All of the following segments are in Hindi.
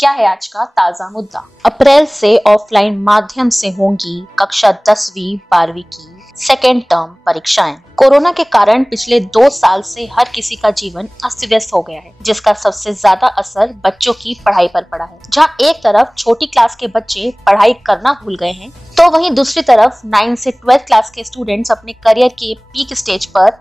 क्या है आज का ताज़ा मुद्दा? अप्रैल से ऑफलाइन माध्यम से होंगी कक्षा दसवीं, बारहवीं की सेकेंड टर्म परीक्षाएँ। कोरोना के कारण पिछले दो साल से हर किसी का जीवन अस्त व्यस्त हो गया है, जिसका सबसे ज़्यादा असर बच्चों की पढ़ाई पर पड़ा है। जहाँ एक तरफ़ छोटी क्लास के बच्चे पढ़ाई करना भूल गए हैं तो वहीं दूसरी तरफ़ नाइन्थ से ट्वेल्थ क्लास के स्टूडेंट्स अपने करियर के पीक स्टेज पर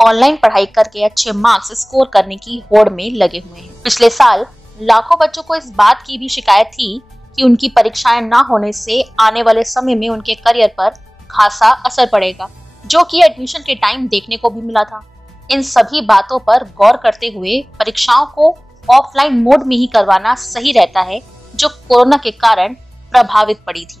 ऑनलाइन पढ़ाई करके अच्छे मार्क्स स्कोर करने की होड़ में लगे हुए हैं। पिछले साल लाखों बच्चों को इस बात की भी शिकायत थी कि उनकी परीक्षाएँ न होने से आने वाले समय में उनके करियर पर खासा असर पड़ेगा, जो कि एडमिशन के टाइम देखने को भी मिला था। इन सभी बातों पर गौर करते हुए परीक्षाओं को ऑफलाइन मोड में ही करवाना सही रहता है, जो कोरोना के कारण प्रभावित पड़ी थी।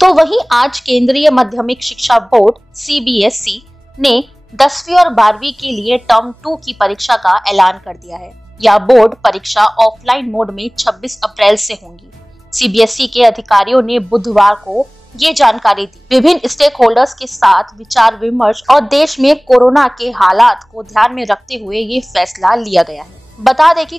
तो वहीं आज केंद्रीय माध्यमिक शिक्षा बोर्ड सीबीएसई ने दसवीं और बारहवीं के लिए टर्म टू की परीक्षा का ऐलान कर दिया है। यह बोर्ड परीक्षा ऑफलाइन मोड में 26 अप्रैल से होंगी। सीबीएसई के अधिकारियों ने बुधवार को ये जानकारी दी। विभिन्न स्टेक होल्डर्स के साथ विचार विमर्श और देश में कोरोना के हालात को ध्यान में रखते हुए ये फैसला लिया गया है। बता दें कि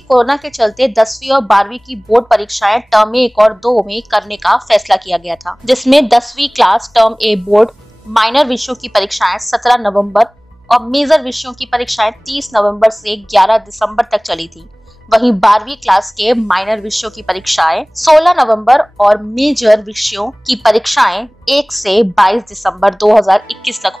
कोरोना के चलते दसवीं और बारहवीं की बोर्ड परीक्षाएँ टर्म एक और दो में करने का फैसला किया गया था, जिसमें दसवीं class term A board, minor विषयों की परीक्षाएँ 17 नवंबर और मेजर विषयों की परीक्षाएँ 30 नवंबर से 11 दिसंबर तक चली थी। वहीं बारहवीं क्लास के माइनर विषयों की परीक्षाएँ 16 नवंबर और मेजर विषयों की परीक्षाएँ 1 से 22 दिसंबर 2021 तक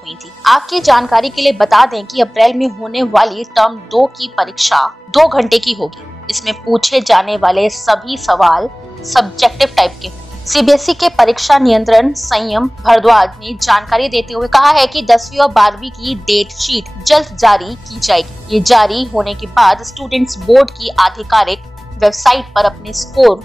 हुई थी। आपकी जानकारी के लिए बता दें कि अप्रैल में होने वाली टर्म दो की परीक्षा दो घंटे की होगी। इसमें पूछे जाने वाले सभी सवाल सब्जेक्टिव टाइप के होंगे सीबीएसई के परीक्षा नियंत्रण संयम भरद्वाज ने जानकारी देते हुए कहा है कि दसवीं और बारहवीं की डेट शीट जल्द जारी की जाएगी। ये जारी होने के बाद स्टूडेंट्स बोर्ड की आधिकारिक वेबसाइट पर अपने स्कोर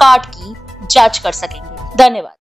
कार्ड की जाँच कर सकेंगे। धन्यवाद।